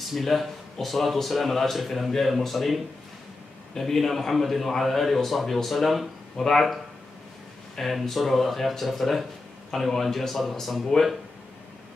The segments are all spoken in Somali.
بسم الله والصلاة والسلام على أشرف الأنبياء والمرسلين نبينا محمد وعلى آله وصحبه وسلم وبعد سورة الأخيار شرفت له أنا وأنجينا صادق حسن بوي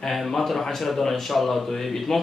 maanta waxaan shari doonaa insha allah hadduu eeb idmo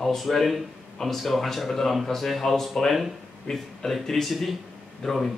house wearing ama iskale waxaan sharxi doonaa markaasi house plan with electricity drawing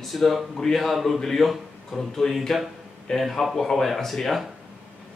sida guryaha loo geliyo korontooyinka hab waxa waaye casri ah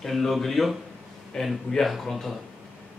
in loo geliyo guryaha korontada.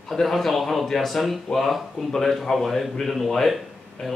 Haddana halkan waxaan u diyaarsan waa kumbaleed waxa waaye guridan waaye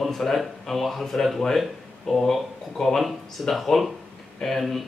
one falaad ama hal falaad waaye oo ku kooban saddex qol.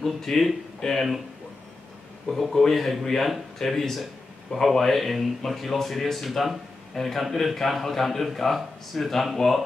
Runtii wuxuu kooban yahay guriyaan qeybihiisa. Waxa waaye markii loo fiiriyo sidan kan dhirirkan halkan dhirirka ah sidan waa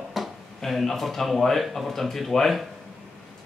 afartan waaye afartan feet waaye.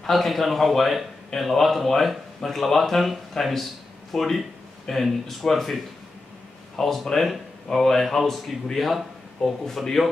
Halkan kalena waxa waaye labaatan waaye. Marka labaatan times forty square feet house plan waxa waaye housekii guryaha oo ku fadhiyo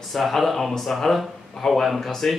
saaxada ama masaaxada waxa waaye markaasi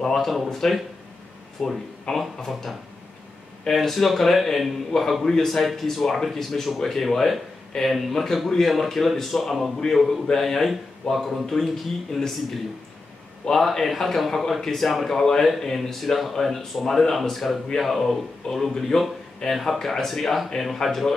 labaatan u dhuftay forty ama afartan. Sidoo kale waxa guriga sidekiisa waa cabirkiisa meesha ku ekey waaye marka guriga markii la dhiso ama guriga wuxuu u baahan yahay waa korontooyinkii in la sii geliyo. Waa halkan waxaa ku arkeysaa marka waxa waaye sida soomaalida ama iskale guryaha oo oo loo geliyo habka casri ah waxaa jiro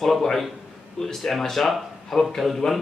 qolob waxay isticmaashaa habab kala duwan.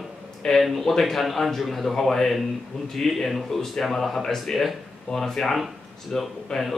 Waddankan aan joogno hadda waxa waaye runtii wuxuu isticmaalaa hab casri ah oona fiican. Sida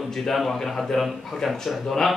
ujeedaan waa kana hadeeran halkaan ku sharxi doonaa.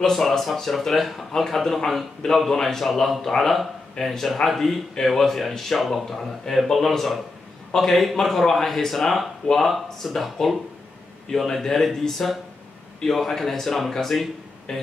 La socda asxaabta sharafta leh. Halka haddana waxaan bilaabi doonaa insha allahu tacaala sharxaadii waafi ah insha allahu tacaala bal nala socda okay marka hore waxaan haysanaa waa saddex qol iyo nadaaladiisa iyo waxaan kala haysanaa markaasi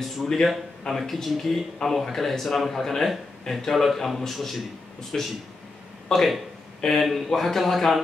suuliga ama kitchenkii ama waxaan kala haysanaa marka halkan eh toilet ama musqushidii musqushii okay waxaa kale halkaan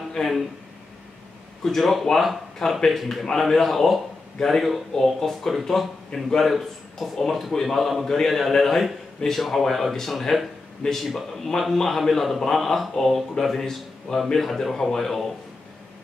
ku jiro waa car baking macnaha meelaha oo gaariga oo qof ka dhigto in gaariga qof oo marti ku imaado ama gaari adi aad leedahay meesha waxa waaye aad gashan laheyd meeshii ma ma aha meel hadda banaan ah oo ku dhaafinayso waa meel hadeer waxa waaye oo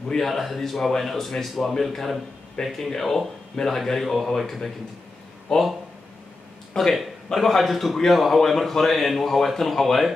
guryaha dhexdiis waxa waaye inaad u samaysid waa meel car baking oo meelaha gaariga oo waxa waaye ka bakinti oo okay marka waxaa jirto guryaha waxa waaye marka hore waxa waaye tan waxa waaye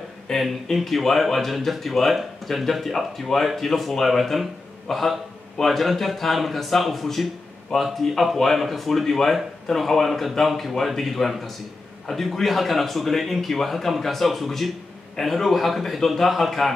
inkii waaye waa jaranjartii waaye jaranjartii abtii waaye tii la fuulaayo waa tan. Waxa waa jaranjartaan markaa saa u fuushid waa tii up waaye marka fuulidii waaye tan waxa waaye marka downkii waaye degid waaye markaasi haddii guryaha halkaan aa ku soo galay inkii waaye halkaan markaa saa u soo geshid hadhow waxaa ka bixi doontaa halkaan.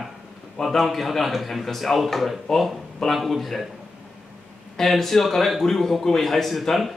Waa downkii halkaan aa ka bixi markaasi outki waaye oo balaanka uga bixi sidoo kale guriga wuxuu ka wan yahay sida tan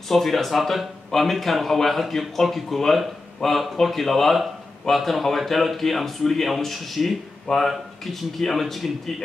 soo fiiri asaabta waa midkan waxa waaye halkii qolkii koowaad waa qolkii labaad waa tan waxa waaye toiletkii ama suuligii ama mushqishii waa kitchenkii ama chickentii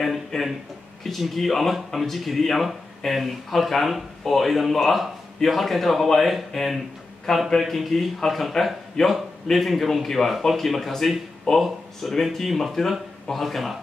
kitchenkii ama ama jikadii ama halkan oo idan noo ah iyo halkan kale waxa waaye car parkingkii halkan ah iyo living roomkii waaye qolkii markaasi oo soo dhaweyntii martida oo halkan ah.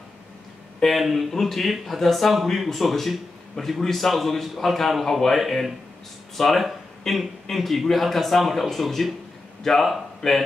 Runtii haddaa saa gurigi u soo gashid markii gurigi saa u soo gashid halkan waxa waaye tusaale in inkii guriga halkan saa markaa u soo gashid ja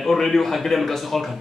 already waxaa gelaya markaasi qolkan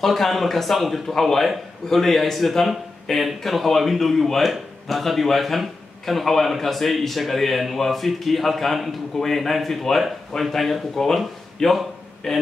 qolkan markaa saa u jirto waxa waaye wuxuu leeyahay sida tan kan waxa waaye windowgii waaye daaqadii waaye kan kan waxa waaye markaasi ishag waa fitkii halkan inta ku kooban yahay nine feet waaye oo intaan yar ku kooban iyo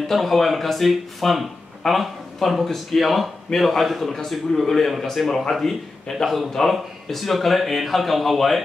tan waxa waaye markaasi fun ama fun boxkii ama meel waxaa jirta markaasi guriga wuxuu leeyahay markaasi marwaxadii dhexda ugu taalo. Sidoo kale halkan waxa waaye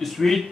board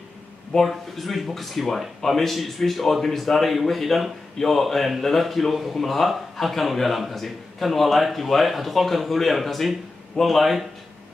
switch boxkii waaye waa meeshii switchka oo dimisdaara iyo wixii dhan iyo ladarkii lagu xukumi lahaa halkan uu yaalaa markaasi. Kan waa lightkii waaye hadda qolkan wuxuu leeyahay markaasi one light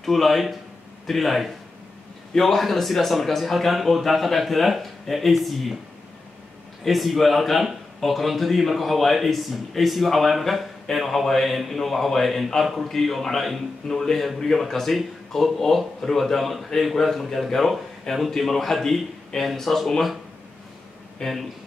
two light three light. Iyo waxa kale sidaasa markaasi halkan oo daaqada agteeda a c. A c waaye halkan oo korontadii marka waxa waaye a c. A c waxa waaye marka waxa waaye inuu waxa waaye arkulkii oo macnaha inuu leeyahay guriga markaasi qodob oo hadhow hadda xilliga kulaadka markii la gaaro runtii marwaxadii saas uma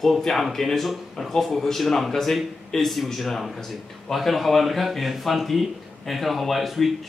qodob fiican ma keenayso. Marka qofku wuxuu shidanaa markaasi a c uu shidanaa markaasi waa kan waxa waaye marka fantii kan waxa waaye switch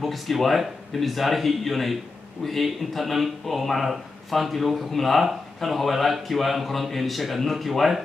boxkii waaye dimisaarihii iyonay wixii inta dhan oo macnaa fantii lagu xukumi lahaa kan waxa waaye laagkii waaye ama koron sheega nalkii waaye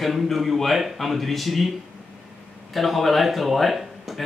kan windowgii waaye ama dariishadii kan waxa waaye light kale waaye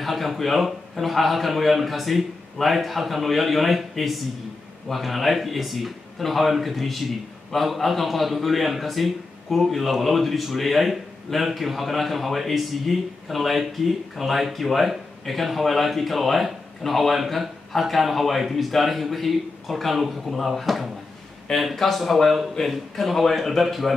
halkan ku yaalo. Kan waxaa halkan noo yaalo markaasi light halkan noo yaalo iyonay a c. gii waa kana lightkii a c. Tan waxa waaye marka dariishadii. Halkan qolad wuxuu leeyahay markaasi kow iyo labo laba dariish uu leeyahay. Leerkii waxaa kana kan waxaa waaye a c gii kan lightkii kan lightkii waaye ee kan waxaa waaye lightkii kale waaye kan waxaa waaye marka halkaan waxaa waaye dimisdaarihii wixii qolkaan lagu xukumo lahaa halkan waaye. Kaas waxa waaye kan waxa waaye albaabkii waaye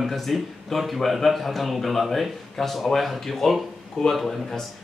markaasi doorkii waaye albaabkii halkan lagu galaabay. Kaas waxa waaye halkii qol. Koowaad waaye markaas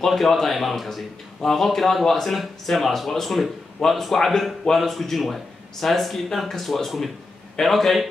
qolkii labaad aan imaan markaasi waa qolkii labaad waa isna same as waa isku mid waa isku cabir waana isku jin waaye saiskii dhan kasta waa isku mid. Okay.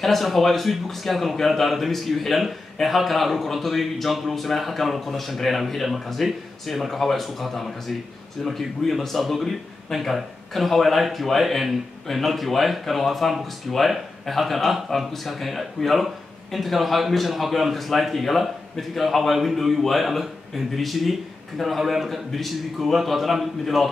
Kanasna waxa waaye switch bookski halkan uu keena daara damiskii wixii dhan. Halkan aa lagu korontadii johnka lagu sameeya halkan lagu connection gareynaa wixii dhan markaasi. Sida marka waxa waaye isku qaataa markaasi. Sida markii guriga marsaa loo geliyo dhan kale. Kan waxa waaye lightkii waaye nalkii waaye kan waa fan bookskii waaye halkan ah fan bookski halkan ku yaalo inta kale waxaa meeshan waxaa ku yaalla markaas lightkii gala midka kale waxaa waaye windowgii waaye ama dariishadii. Kan kale waxaa waaye marka dariishadii koowaad toodana mid labaad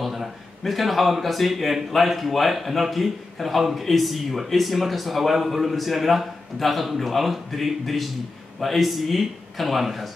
toodana midkan waxaa waaye markaasi lightkii waaye nalkii kan waxaa waaye marka a c gii waaye a c markaas waxaa waaye wuxuu la marsinaya minaa daaqad u dhow ama dariishadii. Waa a c gii kan waaye markaas.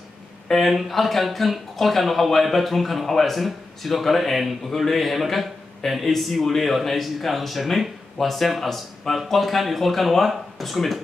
Halkan kan qolkan waxaa waaye bathroomkan waxaa waaye isna sidoo kale wuxuu leeyahay marka a c uu leeyahay. Waa a c kan soo sheegnay waa same as. Qolkan iyo qolkan waa isku mid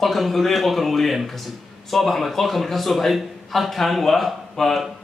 qolkan wuxuu leeyahay qolkan uu leeyahay markaasi soo baxmay. Qolka markaas soo baxay halkan waa waa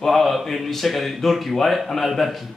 waa sheegay doorkii waaye ama albaabkii.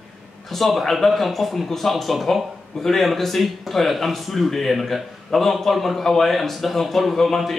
Ka soo bax albaabkan qofka markuu saa u soo baxo wuxuu leeyahay markaasi toilet ama suuli uu leeyahay marka labadan qol marka waxa waaye ama saddexdan qol wuxuu maanta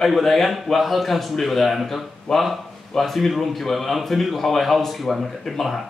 ay wadaagaan waa halkan suuli ay wadaagaan marka waa waa family roomkii waaye ama family waxa waaye housekii waaye marka dhib ma laha.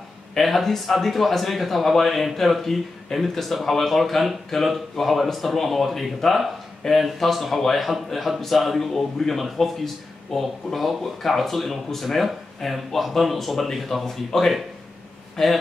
Haddii haddii kale waxaa samayn kartaa waxa waaye toiletkii mid kasta waxa waaye qolkan toilet waxa waaye master room ama waa ka dhigi kartaa taasna waxa waaye had bisaa adiga oo guriga marka qofkiis oo ku dhaho ka codsado inuu ku sameeyo wax badan u soo bandhigi kartaa qofkii okay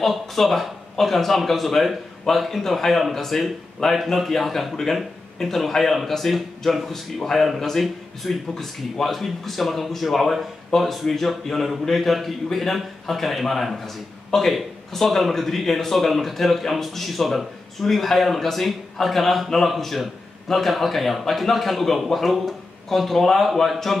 qol soo bax qolkan saa markaa soo baxay waa intan waxaa yaalla markaasi light nalkii halkan ku dhigan intan waxaa yaalla markaasi john bookiski waxaa yaalla markaasi switch bookiski waa switch bookiska markaan ku sheego waxaa waaye dhowr switcho iyona regulatorki iyo wixii dhan halkana imaanaya markaasi okay ka soo gal marka dri ka soo gal marka teledki ama musqushii soo gal suuligi waxaa yaalla markaasi halkan ah nalan ku shidan nalkan halkan yaalo laakiin nalkan ogow wax lagu controlaa waa john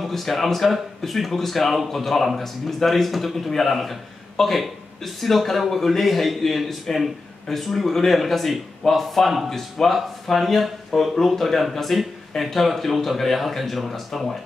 bookiskan ama iskale switch bookiskan aa lagu controla markaasi dimisdaris intu intuu yaalla marka. Okay sidoo kale wuxuu leeyahay suuli wuxuu leeyahay markaasi waa fan bookis waa faniya oo lagu talagalay markaasi toiletkii lagu talagalaya halkan jiro markaas. Tan waaye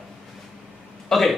okay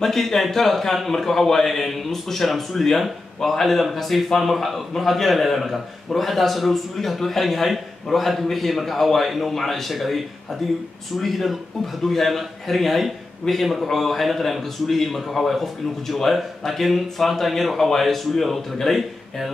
markii toiletkan marka waxa waaye musqushan ama suuligan waa waxaa leedahay markaasi fan marwaxaad yala leedahay markaas marwaxadaas dhow suuliga hadduu xiran yahay marwaxadii wixii marka waxa waaye inuu macnaa isheegaday haddii suulihii dhan ub hadduu yahay xiran yahay wixii marka waxa waxay naqanaya marka suulihii marka waxa waaye qofka inuu ku jiro waayo. Laakiin faantan yar waxa waaye suuliga loogu talagalay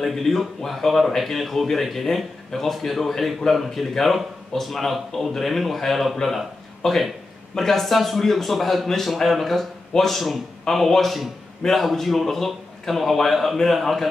la geliyo waa xoogaar waxay keeneen qaboob yar ay keeneen qofkii hadhow xilliga kulaal markii la gaaro oos macnaa u dareemin waxyaalaha kulaal ah. Okay markaas saan suuliga ku soo baxda meeshan waxaa yaalla markaas washroom ama washing meelaha wejiga lagu dhaqdo kan waxa waaye meelahan halkan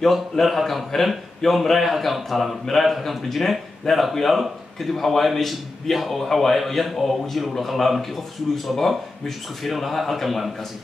iyo leer halkan ku xiran iyo miraaya halkan taala miraayad halkan ku dhijine leeraa ku yaalo. Kadib waxa waaye meesha biyaha oo waxa waaye oo yar oo wejiga lagu dhaqan lahaa markii qof suuliga soo baxo meeshu isku fiirin lahaa halkan waaye markaasi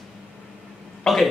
okay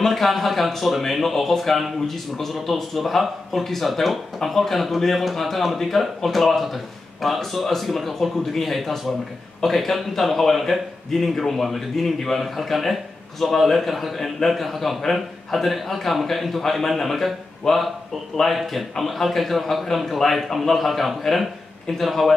markaan halkaan ka soo dhameyno oo qofkaan wejiis markuu soo rabto soo baxa qolkiisa tago ama qolkaan hadduu leeyahay qolkaan tago ama dii kale qolka labaad ha tago. Waa so asiga marka qolkuu degan yahay taas waay marka. Okay kan intaan waxa waaye marka dining room waay marka diningi waay marka halkaan eh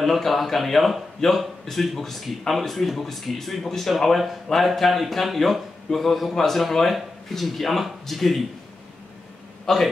nal kale halkaan yaalo iyo switch bookski ama switch bookski switch bookiskan waxaa waaye lightkan iyo kan iyo wuxuu xukumaa sida waxa waaye kitchenkii ama jikadii okay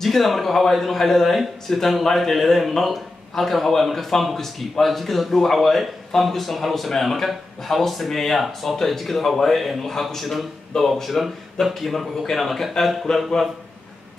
jikada marka waxaa waaye idin waxay leedahay sida tan light ay leedahay nal halkan waxaa waaye marka fanbookski waa jikada dhow waaye fanbookiskan waxaa lagu sameeyaa? Marka waxaa loo sameeyaa sababto ay jikada waxaa waaye waxaa ku shidan dawaa ku shidan. Dabkii marka wuxuu keenaa marka aad kulaal kulaal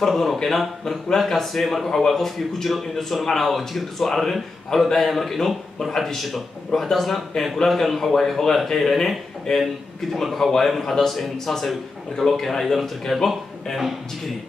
fara badan oo keenaa marka kulaalkaas marka waxaa waaye qofkii ku jiro inuusan macnaha oo jikada ka soo cararin waxaa loo baahan yahay marka inuu marwaxadii shito marwaxadaasna kulaalkan waxaa waaye hogaar ka yareene kadib marka waxaa waaye marwaxadaas saasay marka loo keenaa iyadana tirkeedbo jikadii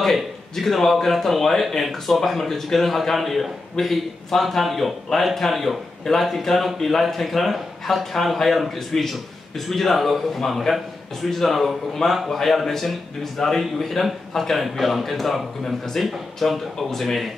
okay jikadan waa kana tan waaye ka soo bax marka jikadan halkaan iyo wixii fantan iyo lightkan iyo lightkan kalena iyo lightkan kalena halkaan waxaa yaalla marka switcho switchadana loo xukumaa marka? Switchadana loo xukumaa waxaa yaalla meeshan dimisdaari iyo wixii dhan halkaan ay ku yaalla marka intaan ku xukumay markaasi jont ugu sameynaya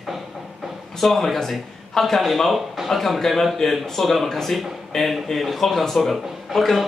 soo bax markaasi halkaan imaaw halkaan markaa imaad soo gala markaasi qolkaan soo gal. Qolkan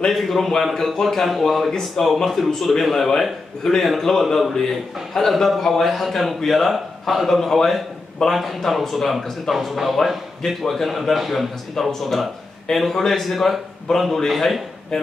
living room waaye marka qolkan waa gis oo marti lagu soo dhaweyn lahaa waaye wuxuu leeyahay marka laba albaab uu leeyahay. Hal albaab waxa waaye halkan uu ku yaalaa hal albaab waxa waaye balaanka intaa lagu soo galaa markaas intaa lagu soo galaa waaye gate waa kan albaabkii waa markaas intaa lagu soo galaa wuxuu leeyahay sidoo kale brand uu leeyahay.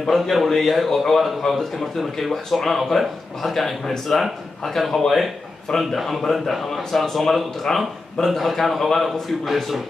Barand yar uu leeyahay oo xoogaa waxa dadka martida markay wax soo cunaan oo kale halkan ay ku leersadaan halkan waxa waaye faranda ama baranda ama saan soomaalida u taqaano baranda halkaan xoogaa qofkii ku leersado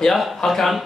ya halkaan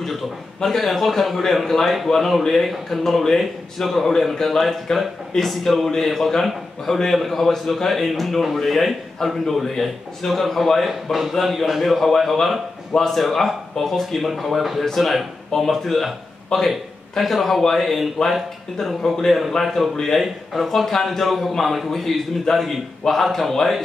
ku jirto marka qolkan wuxuu leeyahay marka light waa nan leeyahay kan nan leeyahay sidoo kale wuxuu leeyahay marka lightka kale AC kale uu leeyahay qolkan. Wuxuu leeyahay marka waxa waaye sidoo kale window uu leeyahay hal window uu leeyahay sidoo kale waxa waaye barandadan iyo meel waxa waaye xoogaa waase ah oo qofkii marka waxa waaye ku leersanayo oo martida ah. Okay tan kale waxa waaye light intan wuxuu ku leeyahay light kale ku leeyahay marka qolkan inta wuxuu ku maamalka wixii isdumid daarigii waa halkan waaye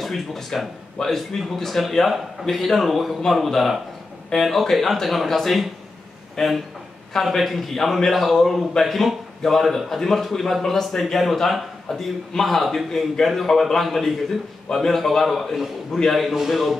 switch boxkan waa switch boxkan ya wixii dhan lagu xukumaa lagu daaraa. Okay aan tagna markaasi car backingkii ama meelaha oo baakimo gawaarida haddii marta ku imaad martaas haday gaari wataan haddii maha gaarida waxa waaye balaanka ma dhigi kartid waa meel xoogaa gurigaaga inuu meel oo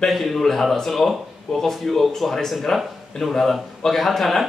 backing inuu lahaadaasan oo kuwa qofkii oo ku soo haraysan kara inuu lahaadaan okay halkaana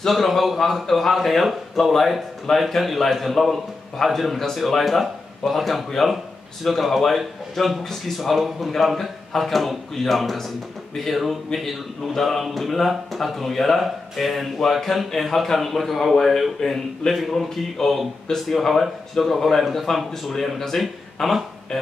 sidoo kale waxaa halkan yaal laba light lightkan iyo lightkan laba waxaa jira markaasi oo light ah oo halkan ku yaal sidoo kale waxaa waaye john bookiskiis waxaa lagu xukumi karaa marka halkan uu ku jiraa markaasi wixii wixii lagu daaran lagu dumin lahaa halkan uu yaalaa. Waa kan halkan marka waxaa waaye living roomkii oo gastiga waxaa waaye sidoo kale waxaa waaye marka fan bookis uu leeyahay markaasi ama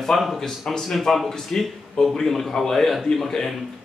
fan bookis ama slim fan bookiskii oo guriga marka waxaa waaye haddii marka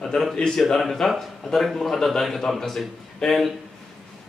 hadda rabta ac aad daaran kartaa hadda rabta mar haddaad daaran kartaa markaasi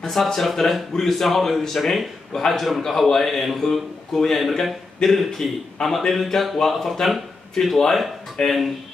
asaabta sharafta leh guriga sidaan hor idin sheegnay waxaa jira marka waxa waaye wuxuu kooban yahay marka dhirirkii ama dhirirka waa afartan feet waaye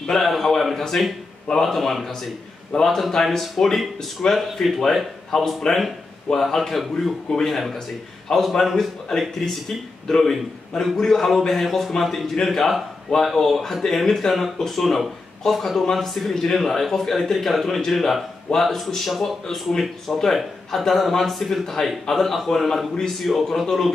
bala-an waxa waaye markaasi labaatan waaye markaasi labaatan times forty square feet waaye house plan waa halka guriga ku kooban yahay markaasi house plan with electricity drawing. Marka guriga waxaa loo baahan qofka maanta engineerka ah waa oo hadda mid kalena ogsoonow qofka hadduu maanta civil engineer lahaa qofka electrical electronic engineer waa isku shaqo isku mid sababto eh haddaadan maanta civil tahay adan aqoonin marka gurihiisii oo koronto loo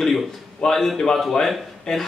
geliyo waa idin dhibaato waaye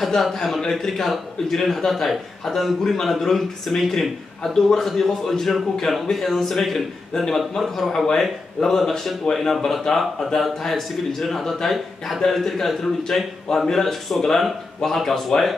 haddaad tahay marka electrical engineer haddaad tahay haddaadan guri maana drawing samayn karin hadduu warqadii qof engineer ku keeno wixii aadan samayn karin idan dhibaat. Marka hore waxaa waaye labada naqshad waa inaad barataa haddaad tahay civil engineer haddaad tahay iyo haddaa electrical electronic engineer waa meelaha isku soo galaan waa halkaas waaye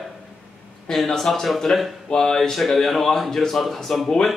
asaabta sharafta leh waa sheegay anoo ah injineer saadiq xasan buwe.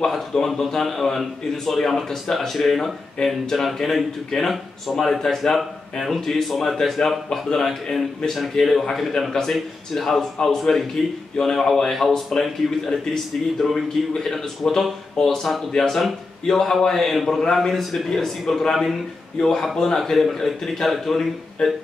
Waxaad ku dooman doontaan idin soo dhigaa mar kasta ashirayna janaalkeena youtube-keena somali tax lab. Runtii somali tax lab wax badan meeshaan ka helay waxaa ka mid ah markaasi sida house wearingkii iyona waxa waaye house plankii with electricity drawingkii wixii dhan isku wato oo saan u diyaarsan iyo waxa waaye programming sida b l c programming iyo waxa badan aa kale marka electrical electronic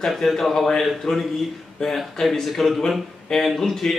qaybteeda kale waxa waaye electronigii qaybiisa kala duwan. Runtii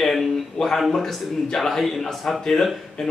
waxaan markasta jeclahay in asxaabteeda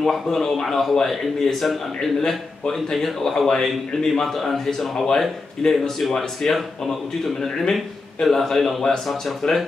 wax badan oo macnaa waxa waaye cilmiyeysan ama cilmi leh oo intan yar waxa waaye cilmihii maanta aan haysan waxa waaye ilahay noo sii waa iska yar wama utiitu min alcilmi ilaa qaliilan. Waaye asxaabta sharafta leh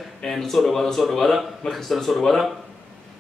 soo dhawaada soo dhawaada mar kastana soo dhawaada.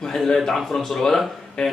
Waxaan ilahay dacan furan soo dhawaada.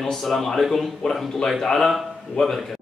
Wassalaamu calaykum waraxmat ullahi tacaala wabarakatu